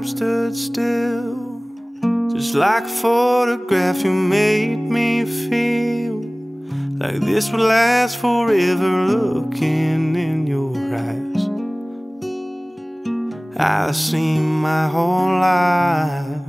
time stood still. Just like a photograph, you made me feel like this would last forever. Looking in your eyes, I've seen my whole life.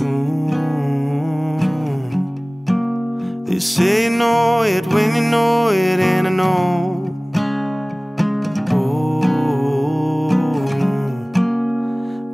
Ooh. They say you know it when you know it, and I know.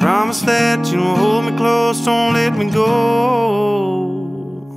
Promise that you'll hold me close, don't let me go.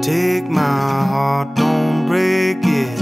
Take my heart, don't break it.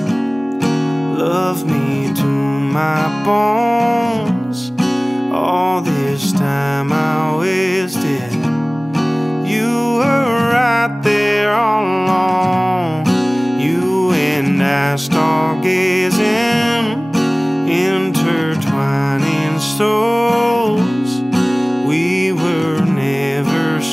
Love me to my bones. All this time I wasted. You were right there all along. You and I stargazing.